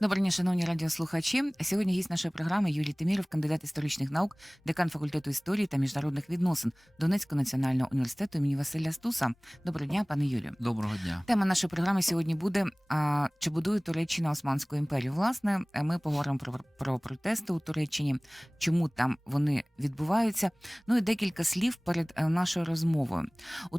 Добрий день, шановні радіослухачі. Сьогодні гість нашої програми Юрій Тиміров, кандидат історичних наук, декан факультету історії та міжнародних відносин Донецького національного університету імені Василя Стуса. Доброго дня, пане Юрію. Доброго дня. Тема нашої програми сьогодні буде а, чи будує Туреччина Османську імперію. Власне, ми поговоримо про, про протести у Туреччині, чому там вони відбуваються. Ну і декілька слів перед е, нашою розмовою. У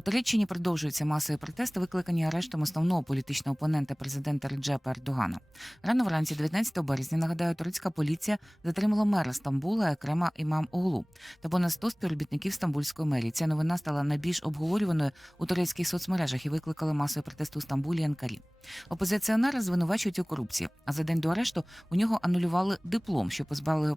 Туреччині продовжуються масові протести, викликані арештом основного політичного опонента президента Реджепа Ердогана. Рано вранці, 19 березня, нагадаю, турецька поліція затримала мера Стамбула, окрема імам Оглу та понад 100 співробітників Стамбульської мерії. Ця новина стала найбільш обговорюваною у турецьких соцмережах і викликала масові протести у Стамбулі Анкарі. Опозиціонера звинувачують у корупції. А за день до арешту у нього анулювали диплом, що позбавили його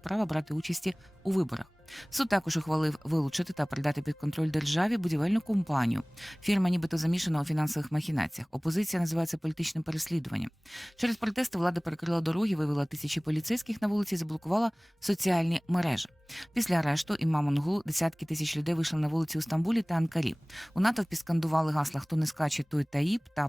права брати участі у виборах. Суд також ухвалив вилучити та передати під контроль державі будівельну компанію. Фірма, нібито замішана у фінансових махінаціях. Опозиція називає це політичним переслідуванням. Через протести влада перекрила дороги, вивела тисячі поліцейських на вулиці, і заблокувала соціальні мережі. Після арешту імам Онгу десятки тисяч людей вийшли на вулиці у Стамбулі та Анкарі. У натовпі скандували гасла «Хто не скаче, той Таїб» та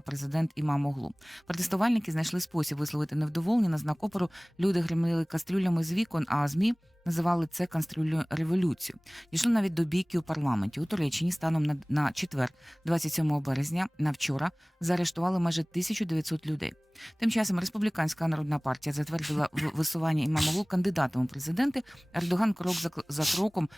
президент імам Оглу. Протестувальники знайшли спосіб висловити невдоволення на знак опору. Люди гримили кастрюлями з вікон, а змі називали це кастрюльною революцією. Дійшло навіть до бійки у парламенті. У Туреччині станом на, четвер, 27 березня, на вчора, заарештували майже 1900 людей. Тим часом республіканська народна партія затвердила висування імамову кандидатом у президенти. Ердоган крок за, за кроком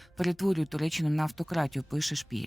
перетворює Туреччину на автократію. Пише шпігель.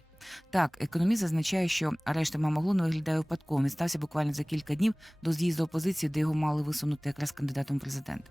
Так, економіст зазначає, що арешт Імамоглу не виглядає випадково. Він стався буквально за кілька днів до з'їзду опозиції, де його мали висунути якраз кандидатом президента.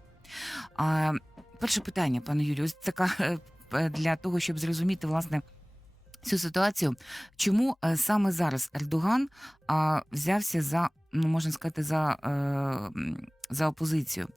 А, перше питання, пане Юрію, ось така е, для того, щоб зрозуміти власне. Цю ситуацію, чому е, саме зараз Ердоган взявся за, ну можна сказати, за, е, за опозицію?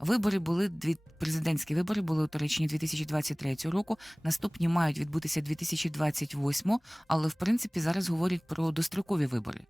Вибори були дві президентські вибори були у Туреччині 2023 року. Наступні мають відбутися 2028, але в принципі зараз говорять про дострокові вибори.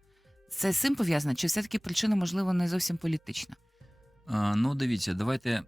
Це з цим пов'язано? Чи все таки причина можливо не зовсім політична? А, Ну, дивіться, давайте,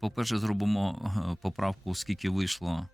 по-перше, зробимо е, поправку, скільки вийшло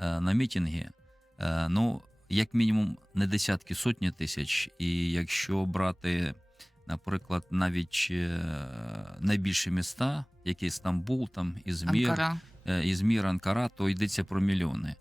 е, на мітинги. Е, Ну, як мінімум, не десятки, сотні тисяч. І якщо брати, наприклад, навіть е, найбільші міста, які Стамбул, там Ізмір, Анкара. е, Ізмір, Анкара, то йдеться про мільйони.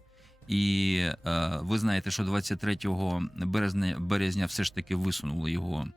І е, ви знаєте, що 23 березня, березня все ж таки висунули його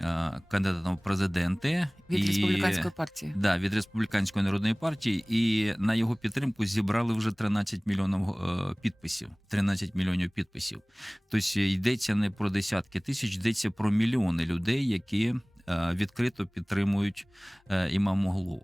е, кандидатом в президенти Від і, республіканської партії. да, від республіканської народної партії, і на його підтримку зібрали вже 13 мільйонів е, підписів. 13 мільйонів підписів. Тобто йдеться не про десятки тисяч, йдеться про мільйони людей, які е, відкрито підтримують е, імам Оглу.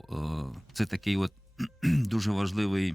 Е, це такий от дуже важливий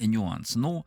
нюанс. Ну,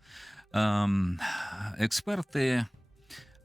експерти.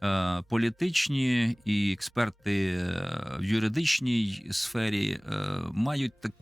е, Політичні і експерти е, в юридичній сфері е, мають так,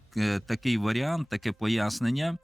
такий варіант, таке пояснення,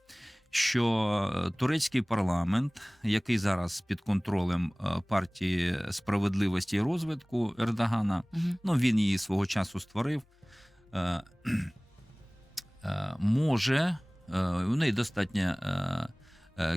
що турецький парламент, який зараз під контролем партії справедливості і розвитку Ердогана, Мгм. ну він її свого часу створив. Може, у неї достатня е,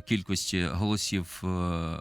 кількості голосів. е,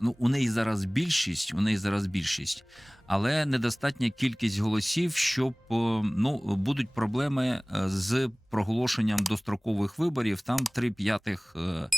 Ну, у неї зараз більшість, у неї зараз більшість, але недостатня кількість голосів, щоб е, ну будуть проблеми е, з проголошенням дострокових виборів. Там три п'ятих е, е,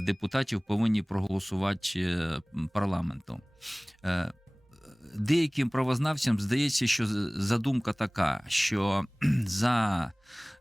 депутатів повинні проголосувати е, парламентом. Е, деяким правознавцям здається, що задумка така, що за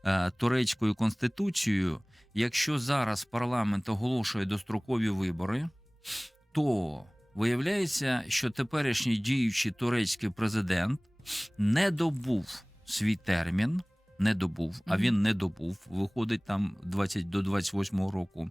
е, турецькою конституцією, якщо зараз парламент оголошує дострокові вибори, то виявляється, що теперішній діючий турецький президент не добув свій термін. Не добув, а він не добув. Виходить там 20 до 28 року.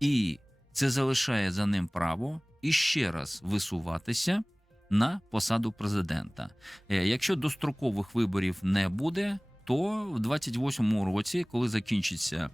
І це залишає за ним право іще раз висуватися на посаду президента. Е, Якщо дострокових виборів не буде, то в 28-му році, коли закінчиться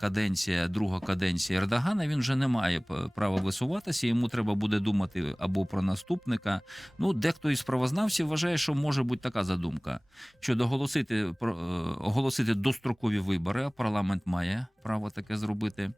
каденція, друга каденція Ердогана, він вже не має права висуватися. Йому треба буде думати або про наступника. Ну, дехто із правознавців вважає, що може бути така задумка, що доголосити про е, оголосити дострокові вибори. а Парламент має право таке зробити.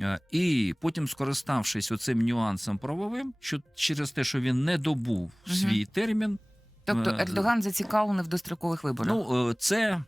Е, І потім, скориставшись оцим нюансом правовим, що через те, що він не добув свій термін, Тобто Е, Ердоган зацікавлений в дострокових виборах. Ну, е, це е,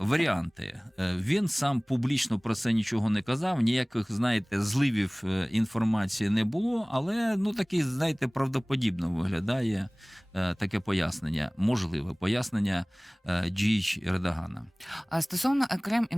варіанти. Е, Він сам публічно про це нічого не казав. Ніяких, знаєте, зливів інформації не було, але ну такий, знаєте, правдоподібно виглядає е, таке пояснення, можливе пояснення е, дій Ердогана. А стосовно Екрем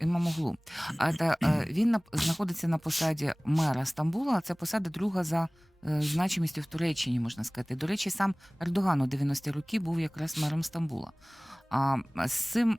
імамоглу, а е, він нап- знаходиться на посаді мера Стамбула. Це посада друга за значимістю в Туреччині, можна сказати. До речі, сам Ердоган у 90-ті роки був якраз мером Стамбула. А з цим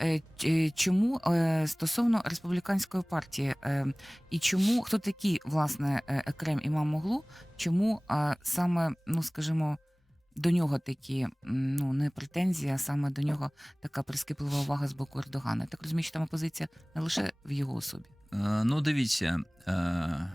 е, ч- чому е, стосовно республіканської партії, е, і чому хто такі, власне, е, Екрем Імамоглу, чому саме, ну скажімо, до нього такі ну не претензії, а саме до нього така прискіплива увага з боку Ердогана. Так розумію, що там опозиція не лише в його особі. Е, Ну, дивіться, е,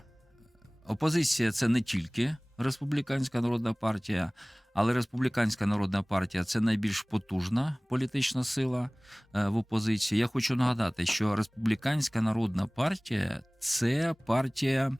опозиція це не тільки Республіканська народна партія, але Республіканська народна партія це найбільш потужна політична сила е, в опозиції. Я хочу нагадати, що Республіканська народна партія це партія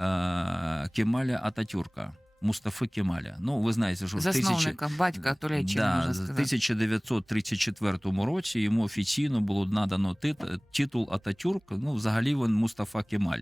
е, Кемаля Ататюрка. Мустафи Кемаля. Ну, ви знаєте, що в тисячі... Батька Туреччини, Да, можна в сказати. 1934 році йому офіційно було надано титул Ататюрк. Ну, взагалі він Мустафа Кемаль.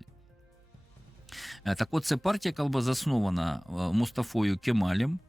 Е, Так от, це партія, яка була заснована е, Мустафою Кемалем.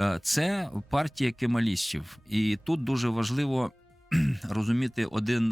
Е, Це партія кемалістів. І тут дуже важливо розуміти один,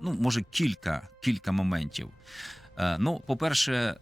ну, може, кілька, кілька моментів. Ну, по-перше,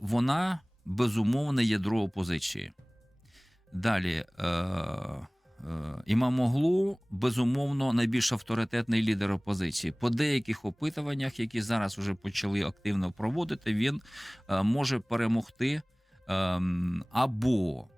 вона безумовне ядро опозиції. Далі. Е, е, Імамоглу, безумовно, найбільш авторитетний лідер опозиції. По деяких опитуваннях, які зараз вже почали активно проводити, він е, може перемогти ем, або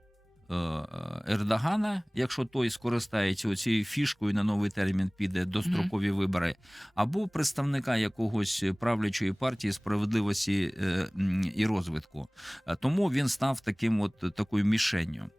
Ердогана, якщо той скористається цією фішкою на новий термін піде дострокові вибори, або представника якогось правлячої партії справедливості е, і розвитку. Е, Тому він став таким, от такою мішенню.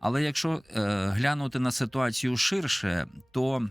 Але якщо е, глянути на ситуацію ширше, то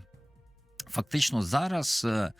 фактично зараз е,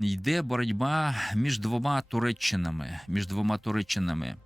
йде боротьба між двома Туреччинами, між двома Туреччинами.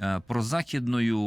Е, прозахідною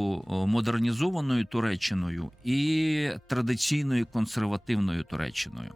модернізованою Туреччиною і традиційною консервативною Туреччиною.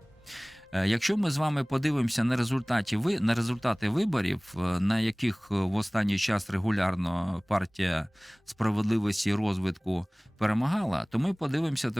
Е, Якщо ми з вами подивимося на результаті ви на результати виборів, е, на яких в останній час регулярно партія справедливості і розвитку перемагала, то ми подивимося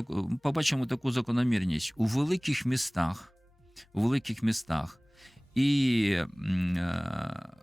побачимо таку закономірність у великих містах, у великих містах. І, е,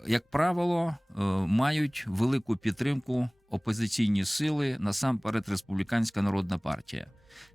як правило, е, мають велику підтримку опозиційні сили, насамперед Республіканська Народна партія.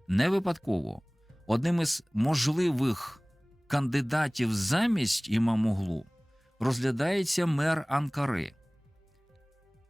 Не випадково одним із можливих кандидатів замість Імамоглу розглядається мер Анкари.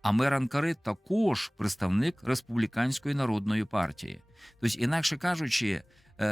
А мер Анкари також представник Республіканської народної партії. Тобто, інакше кажучи,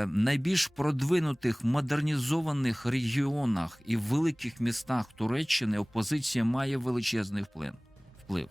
найбільш продвинутих модернізованих регіонах і великих містах Туреччини опозиція має величезний вплив. вплив.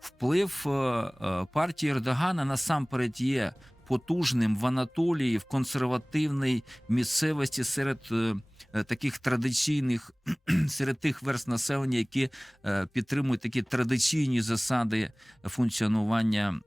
Вплив е, е, партії Ердогана насамперед є потужним в Анатолії, в консервативній місцевості серед е, е, таких традиційних, серед тих верст населення, які е, підтримують такі традиційні засади функціонування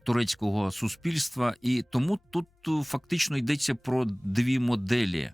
турецького суспільства. І тому тут е, фактично йдеться про дві моделі.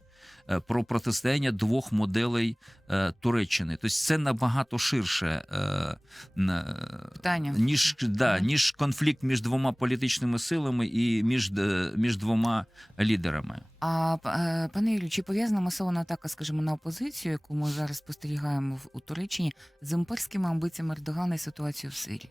е, Про протистояння двох моделей е, Туреччини, тобто це набагато ширше е, на- Питання. ніж да, ніж конфлікт між двома політичними силами і між, е, між двома лідерами. А е, пане Юрію, чи пов'язана масована атака, скажімо, на опозицію, яку ми зараз спостерігаємо в у Туреччині, з імперськими амбиціями Ердогана і ситуацією в Сирії?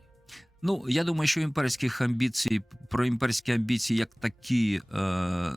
Ну я думаю, що імперських амбіцій про імперські амбіції як такі е,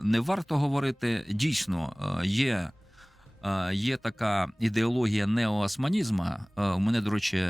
не варто говорити. Дійсно, е, є. е, Є така ідеологія неоосманізма. Е, У мене, до речі,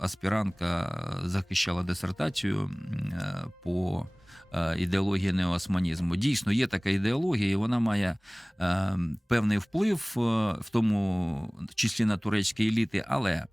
аспірантка захищала дисертацію е, по е, ідеології неоосманізму. Дійсно, є така ідеологія, і вона має е, певний вплив, в тому числі на турецькі еліти. Але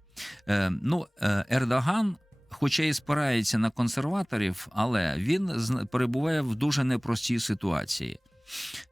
е, ну, Ердоган хоча і спирається на консерваторів, але він перебуває в дуже непростій ситуації.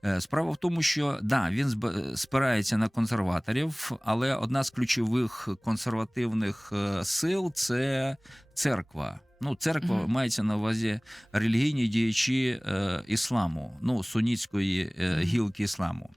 Е, Справа в тому, що да, він зб- спирається на консерваторів, але одна з ключових консервативних е, сил це церква. Ну, церква Мгм. мається на увазі релігійні діячі е, ісламу, ну, сунітської е, гілки ісламу.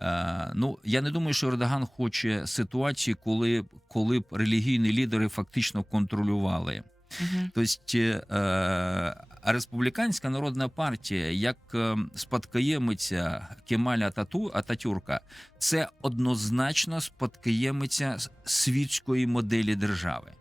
Е, ну, я не думаю, що Ердоган хоче ситуації, коли, коли б релігійні лідери фактично контролювали. Мгм. Тобто е, республіканська народна партія, як е, спадкоємиця Кемаля Тату Ататюрка, це однозначно спадкоємиця світської моделі держави.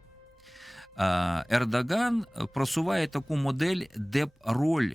Ердоган просуває таку модель, де б роль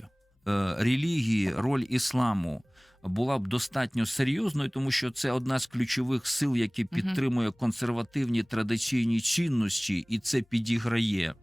релігії, роль ісламу була б достатньо серйозною, тому що це одна з ключових сил, які підтримує консервативні традиційні цінності, і це підіграє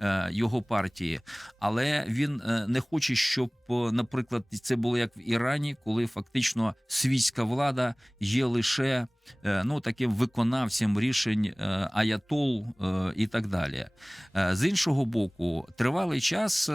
е, його партії. Але він е, не хоче, щоб, е, наприклад, це було як в Ірані, коли фактично світська влада є лише ну таким виконавцем рішень аятол і так далі. З іншого боку, тривалий час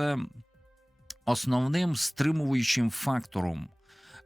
основним стримуючим фактором.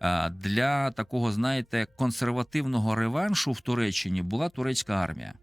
Е, Для такого, знаєте, консервативного реваншу в Туреччині була турецька армія.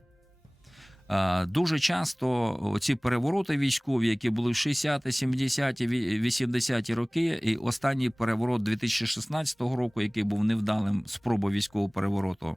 Е, Дуже часто ці перевороти військові, які були в 60-ті, 70-ті, 80-ті роки, і останній переворот 2016 року, який був невдалим спроба військового перевороту,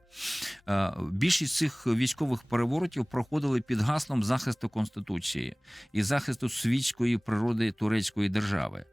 е, більшість цих військових переворотів проходили під гаслом захисту конституції і захисту світської природи турецької держави.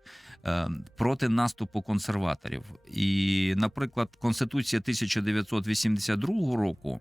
Е, Проти наступу консерваторів, і, наприклад, конституція 1982 року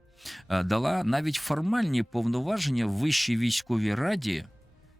е, дала навіть формальні повноваження Вищій військовій раді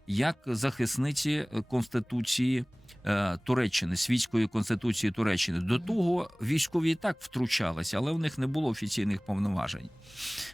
як захисниці е, конституції е, Туреччини, світської конституції Туреччини. До того військові і так втручалися, але в них не було офіційних повноважень.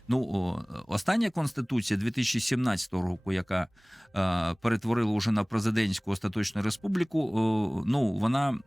Ну о, остання конституція 2017 року, яка е, перетворила вже на президентську остаточну республіку, ну вона.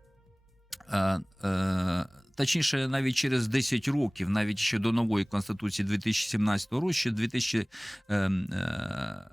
Е, е, Точніше, навіть через 10 років, навіть ще до нової конституції 2017 року, ще 2000, е, е,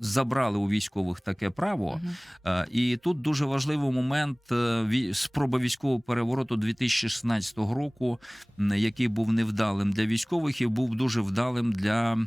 забрали у військових таке право. Е, І тут дуже важливий момент е, спроба військового перевороту 2016 року, який був невдалим для військових і був дуже вдалим для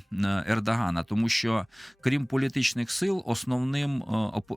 Ердогана, тому що крім політичних сил, основним е,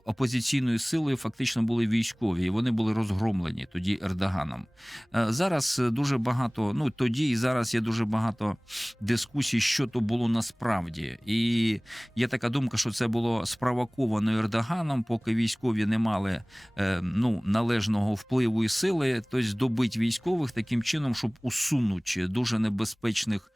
опозиційною силою фактично були військові, і вони були розгромлені тоді Ердоганом. Е, Зараз е, дуже багато, ну тоді і зараз є дуже багато дискусій, що то було насправді, і Є така думка, що це було спровоковано Ердоганом, поки військові не мали е, ну, належного впливу і сили, тобто добить військових таким чином, щоб усунути дуже небезпечних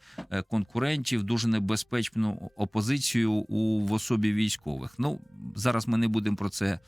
конкурентів, дуже небезпечну опозицію у в особі військових. Ну зараз ми не будемо про це,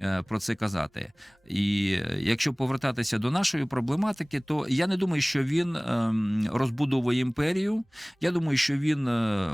е, про це казати. І е, якщо повертатися до нашої проблематики, то я не думаю, що він ем, розбудовує імперію. Я думаю, що він е,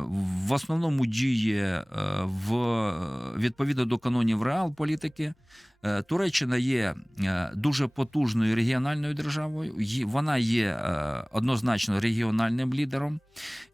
в основному діє е, в відповідно до канонів реал-політики. Е, Туреччина є е, дуже потужною регіональною державою. Вона є е, однозначно регіональним лідером.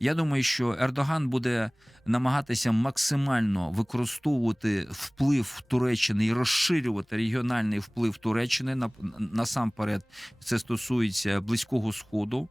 Я думаю, що Ердоган буде намагатися максимально використовувати вплив Туреччини і розширювати регіональний вплив Туреччини на- насамперед. Це стосується близького сходу.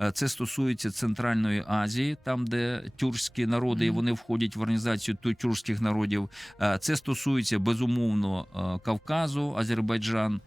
Е, Це стосується Центральної Азії, там де тюркські народи, і вони входять в організацію тюркських народів. Е, Це стосується безумовно е, Кавказу, Азербайджан.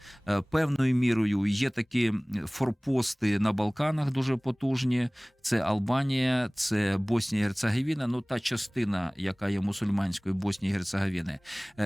Певною мірою є такі форпости на Балканах дуже потужні. Це Албанія, це Боснія і Герцеговіна. Ну та частина, яка є мусульманською Боснії і Герцеговіни.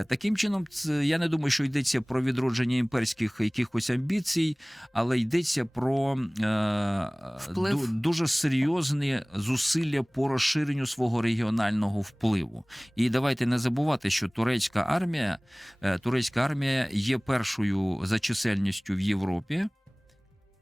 Таким чином, я не думаю, що йдеться про відродження імперських якихось амбіцій, але йдеться про Вплив. дуже серйозні зусилля по розширенню свого регіонального впливу. І давайте не забувати, що турецька армія, е, турецька армія є першою за чисельністю в Європі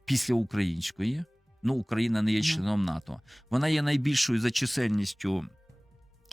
після української. Ну, Україна не є членом НАТО. Вона є найбільшою за чисельністю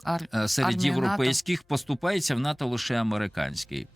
Ар... е, серед Армія європейських, поступається в НАТО лише американський.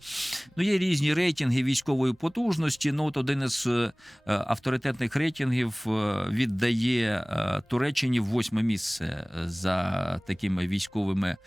Ну, є різні рейтинги військової потужності. Ну, от один із е, авторитетних рейтингів е, віддає Туреччині восьме місце за такими військовими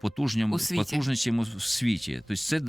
потужнями, потужностями в світі. Тобто це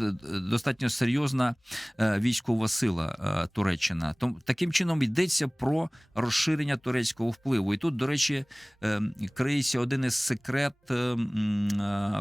достатньо серйозна військова сила Туреччина. Тому таким чином йдеться про розширення турецького впливу. І тут, до речі, е, криється один із секрет е, м, м, е,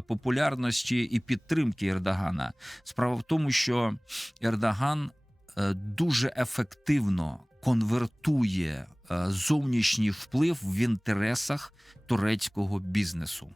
популярності і підтримки Ердогана. Справа в тому, що Ердоган е, дуже ефективно конвертує е, зовнішній вплив в інтересах турецького бізнесу.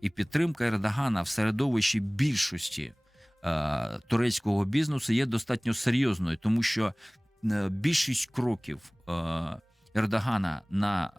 І підтримка Ердогана в середовищі більшості е, турецького бізнесу є достатньо серйозною, тому що е, більшість кроків е, Ердогана на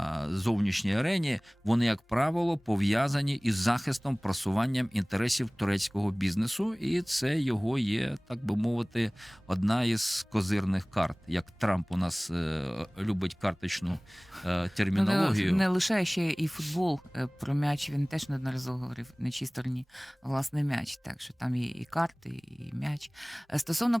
е, зовнішній арені вони, як правило, пов'язані із захистом просуванням інтересів турецького бізнесу, і це його є, так би мовити, одна із козирних карт. Як Трамп у нас е, любить карточну е, термінологію. Ну, не, не лише ще і футбол е, про м'яч. Він теж неодноразово говорив на чій стороні власне м'яч. Так що там і, і карти, і м'яч. Е, Стосовно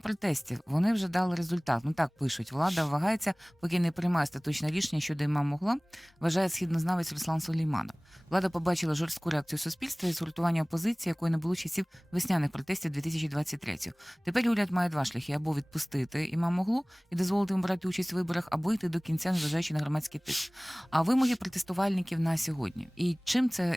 протестів, вони вже дали результат. Ну так пишуть. Влада вагається, поки не приймає остаточне рішення щодо імам могла, вважає східнознавець Руслан Сулейманов. Влада побачила жорстку реакцію суспільства і згуртування опозиції, якої не було часів весняних протестів 2023-го. Тепер уряд має два шляхи: або відпустити імам моглу і дозволити йому брати участь у виборах, або йти до кінця, незважаючи на громадський тиск. А вимоги протестувальників на сьогодні. І чим ця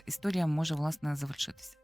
історія може власне завершитися?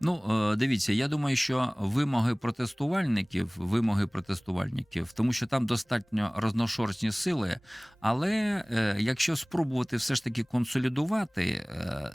Ну, е, дивіться, я думаю, що вимоги протестувальників, вимоги протестувальників, тому що там достатньо розношорстні сили. Але е, якщо спробувати все ж таки консолідувати, е,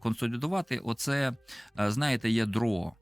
консолідувати, оце знаєте, ядро.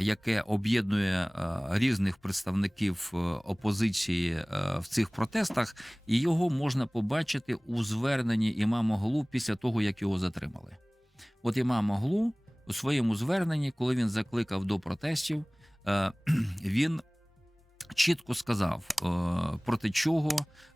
Яке об'єднує різних представників опозиції в цих протестах, і його можна побачити у зверненні імама Глу після того, як його затримали. От імам Оглу у своєму зверненні, коли він закликав до протестів, е, він чітко сказав, е, проти чого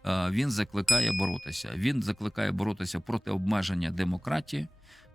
е, він закликає боротися. Він закликає боротися проти обмеження демократії,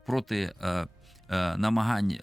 проти намагань е,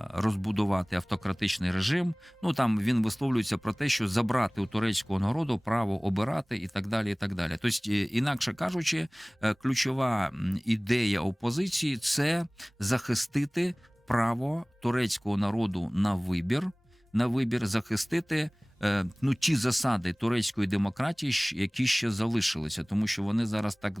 розбудувати автократичний режим. Ну там він висловлюється про те, що забрати у турецького народу право обирати і так далі. І так далі. Тобто, е, інакше кажучи, е, ключова ідея опозиції це захистити право турецького народу на вибір, на вибір, захистити. Е, Ну, ті засади турецької демократії, які ще залишилися, тому що вони зараз так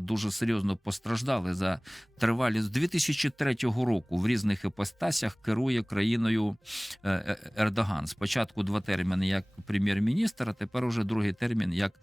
дуже серйозно постраждали за тривалі з 2003 року в різних іпостасях керує країною е, е, Ердоган. Спочатку два терміни як прем'єр-міністр, а тепер уже другий термін як,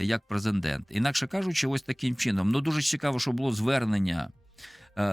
як президент. Інакше кажучи, ось таким чином. Ну дуже цікаво, що було звернення,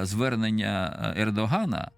звернення Ердогана,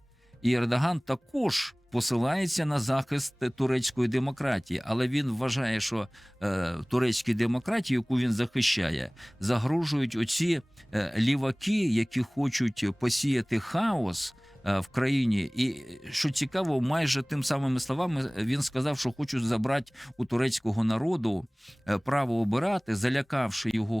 і Ердоган також. Посилається на захист турецької демократії, але він вважає, що е, турецькій демократії, яку він захищає, загрожують оці е, ліваки, які хочуть посіяти хаос в країні. І е, що цікаво, майже тим самими словами він сказав, що хочуть забрати у турецького народу е, право обирати, залякавши його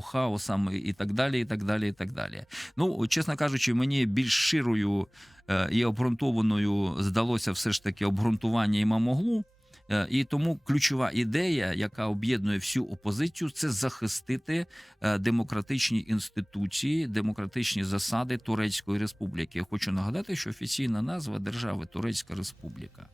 хаосом і так далі. І так далі, і так далі. Ну, чесно кажучи, мені більш широю е, і обґрунтованою здалося все ж таки обґрунтування імамоглу. Е, І тому ключова ідея, яка об'єднує всю опозицію, це захистити е, демократичні інституції, демократичні засади Турецької республіки. Я хочу нагадати, що офіційна назва держави Турецька Республіка.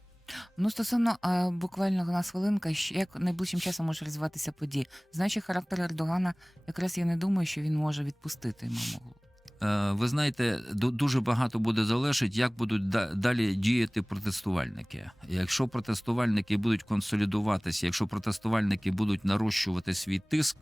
Ну, стосовно а, буквально у нас хвилинка, як найближчим часом може розвиватися події. Знаючи характер Ердогана, якраз я не думаю, що він може відпустити маму. Е, Ви знаєте, дуже багато буде залежить, як будуть далі діяти протестувальники. Якщо протестувальники будуть консолідуватися, якщо протестувальники будуть нарощувати свій тиск,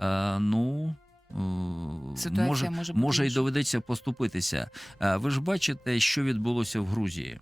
е, ну е, Ситуація може, може може і доведеться поступитися. Ви ж бачите, що відбулося в Грузії.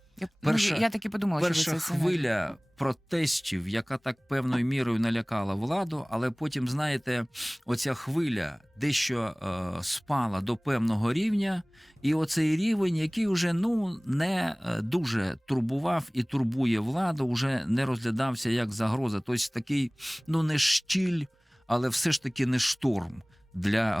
Я, Перша- ну, я так і подумала, Перша що ви це хвиля протестів, яка так певною мірою налякала владу, але потім, знаєте, оця хвиля дещо е, спала до певного рівня, і оцей рівень, який вже ну не е, дуже турбував і турбує владу, вже не розглядався як загроза. Тобто такий, ну не штіль, але все ж таки не шторм. Для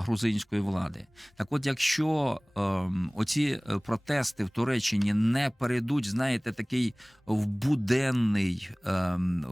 грузинської влади, так, от, якщо ем, оці е, протести в Туреччині не перейдуть, знаєте, такий в буденний, ем,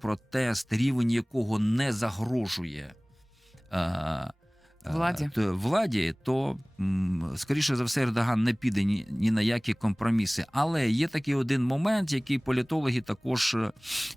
протест, рівень якого не загрожує е, Владі. то- владі, то скоріше за все Ердоган не піде ні, ні на які компроміси. Але є такий один момент, який політологи також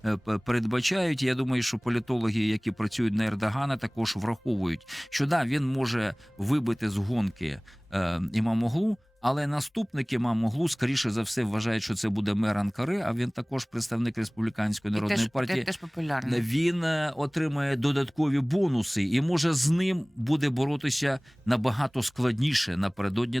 е, передбачають. Я думаю, що політологи, які працюють на Ердогана, також враховують, що да, він може вибити з гонки е, імамоглу. Але наступники Мамоглу, скоріше за все, вважають, що це буде мер Анкари, а він також представник республіканської народної теж, партії. теж популярний. Він е, отримає додаткові бонуси, і може з ним буде боротися набагато складніше напередодні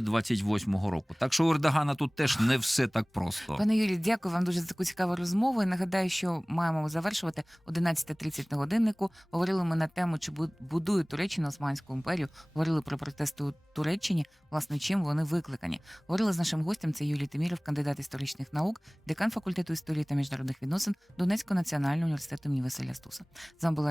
28-го року. Так що у Ердогана тут теж не все так просто. Пане Юрій, дякую вам дуже за таку цікаву розмову. І нагадаю, що маємо завершувати 11.30 на годиннику. Говорили ми на тему, чи бу- будує Туреччина Османську імперію. Говорили про протести у Туреччині. Власне, чим вони викликані. Говорили з нашим гостем. Це Юлій Тиміров, кандидат історичних наук, декан факультету історії та міжнародних відносин Донецького національного університету імені Василя Стуса. З вами була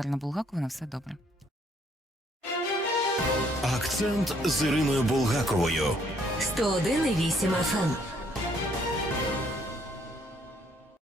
Ірина Булгакова. На все добре. Акцент з Іриною Булгаковою. 101,8 FM.